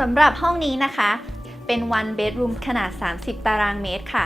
สำหรับห้องนี้นะคะ เป็น one bedroom ขนาด 30 ตารางเมตรค่ะ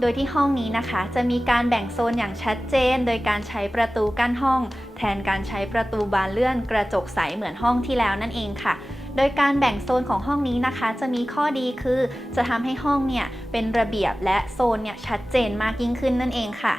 โดยที่ห้องนี้นะคะ จะมีการแบ่งโซนอย่างชัดเจน โดยการใช้ประตูกั้นห้อง แทนการใช้ประตูบานเลื่อนกระจกใสเหมือนห้องที่แล้วนั่นเองค่ะโดยการแบ่งโซนของห้องนี้นะคะ จะมีข้อดีคือ จะทำให้ห้องเนี่ยเป็นระเบียบและโซนเนี่ยชัดเจนมากยิ่งขึ้นนั่นเองค่ะ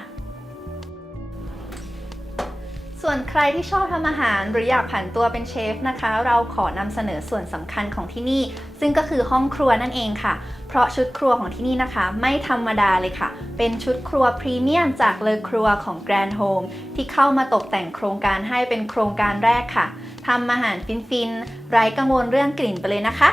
ส่วนใครที่ชอบทำอาหารหรืออยากผันตัวเป็นเชฟนะคะ เราขอนำเสนอส่วนสำคัญของที่นี่ ซึ่งก็คือห้องครัวนั่นเองค่ะ เพราะชุดครัวของที่นี่นะคะ ไม่ธรรมดาเลยค่ะ เป็นชุดครัวพรีเมียมจากเลอครัวของ Grand Home ที่เข้ามาตกแต่งโครงการให้เป็นโครงการแรกค่ะทำอาหารฟินๆไร้กังวลเรื่องกลิ่นไปเลยนะคะ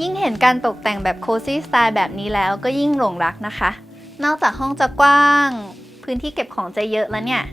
ยิ่งเห็นการตกแต่งแบบโคซี่สไตล์แบบนี้แล้วก็ยิ่งหลงรักนะคะ นอกจากห้องจะกว้าง พื้นที่เก็บของจะเยอะแล้วเนี่ย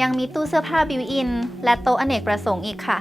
ยังมีตู้เสื้อผ้าบิวอิน และโต๊ะอเนกประสงค์อีกค่ะ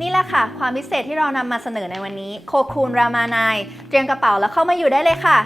นี่แหละค่ะ ความพิเศษที่เรานำมาเสนอในวันนี้ โคคูนรามานาย เตรียมกระเป๋าแล้วเข้ามาอยู่ได้เลยค่ะ